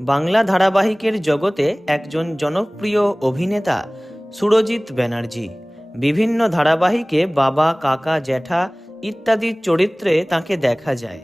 বাংলা ধারাবাহিকের জগতে একজন জনপ্রিয় অভিনেতা সুরজিৎ ব্যানার্জি। বিভিন্ন ধারাবাহিকে বাবা, কাকা, জ্যাঠা ইত্যাদি চরিত্রে তাকে দেখা যায়।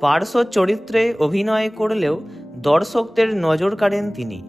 পার্শ্ব চরিত্রে অভিনয় করলেও দর্শকদের নজর কাড়েন তিনি।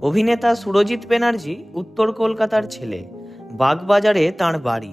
অভিনেতা সুরজিৎ ব্যানার্জি উত্তর কলকাতার ছেলে, বাগবাজারে তাঁর বাড়ি।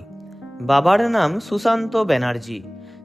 বাবার নাম সুশান্ত ব্যানার্জি।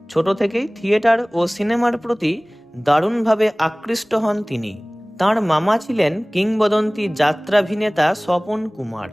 ছোট থেকেই থিয়েটার ও সিনেমার প্রতি দারুণভাবে আকৃষ্ট হন তিনি। তার মামা ছিলেন কিংবদন্তি যাত্রাভিনেতা স্বপন কুমার।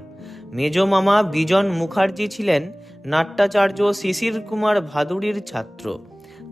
মেজ মামা বিজন মুখার্জি ছিলেন নাট্যাচার্য শিশির কুমার ভাদুড়ির ছাত্র।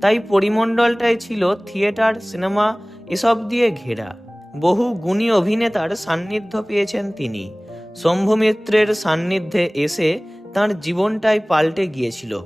তাই পরিমণ্ডলটাই ছিল থিয়েটার, সিনেমা, এসব দিয়ে ঘেরা। বহু গুণী অভিনেতার সান্নিধ্য পেয়েছেন তিনি। শম্ভু মিত্রের সান্নিধ্যে এসে তার জীবনটাই পাল্টে গিয়েছিল।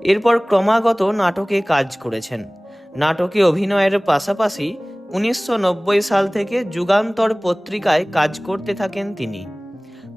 এরপর ক্রমাগত নাটকে কাজ করেছেন। নাটকে অভিনয়ের পাশাপাশি উনিশশো নব্বই সাল থেকে যুগান্তর পত্রিকায় কাজ করতে থাকেন তিনি।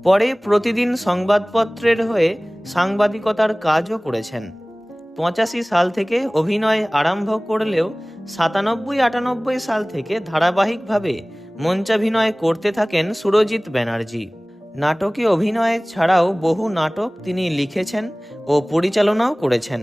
পরে প্রতিদিন সংবাদপত্রের হয়ে সাংবাদিকতার কাজও করেছেন। পঁচাশি সাল থেকে অভিনয় আরম্ভ করলেও সাতানব্বই আটানব্বই সাল থেকে ধারাবাহিকভাবে মঞ্চাভিনয় করতে থাকেন সুরজিৎ ব্যানার্জি। নাটকে অভিনয় ছাড়াও বহু নাটক তিনি লিখেছেন ও পরিচালনাও করেছেন।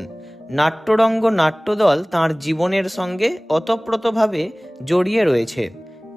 নাট্যরঙ্গ নাট্যদল তাঁর জীবনের সঙ্গে অতপ্রতভাবে জড়িয়ে রয়েছে।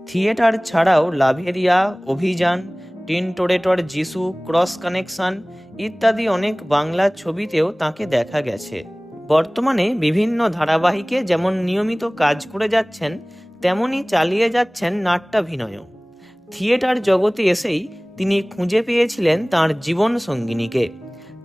থিয়েটার ছাড়াও লাভেরিয়া, অভিযান টিনটোরেটর যিশু, ক্রস কানেকশন ইত্যাদি অনেক বাংলা ছবিতেও তাকে দেখা গেছে। বর্তমানে বিভিন্ন ধারাবাহিকে যেমন নিয়মিত কাজ করে যাচ্ছেন, তেমনি চালিয়ে যাচ্ছেন নাট্যাভিনয়ও। থিয়েটার জগতে এসেই তিনি খুঁজে পেয়েছিলেন তার জীবন সঙ্গিনীকে।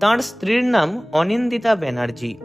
তার স্ত্রীর নাম অনিন্দিতা ব্যানার্জি।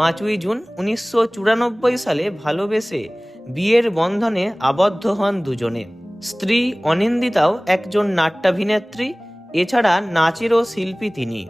পাঁচই জুন উনিশশো চুরানব্বই সালে ভালোবেসে বিয়ের বন্ধনে আবদ্ধ হন দুজনে। স্ত্রী অনিন্দিতাও একজন নাট্যাভিনেত্রী, এছাড়া নাচেরও শিল্পী তিনি।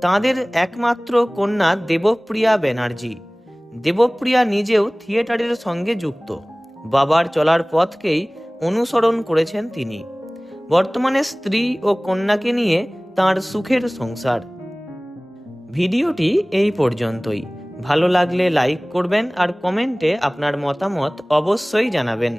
তাঁদের একমাত্র কন্যা দেবপ্রিয়া ব্যানার্জি। দেবপ্রিয়া নিজেও থিয়েটারের সঙ্গে যুক্ত। বাবার চলার পথকেই অনুসরণ করেছেন তিনি। বর্তমানে স্ত্রী ও কন্যাকে নিয়ে তার সুখের সংসার। ভিডিওটি এই পর্যন্তই। ভালো লাগলে লাইক করবেন আর কমেন্টে আপনার মতামত অবশ্যই জানাবেন।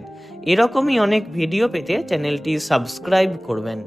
এরকমই অনেক ভিডিও পেতে চ্যানেলটি সাবস্ক্রাইব করবেন।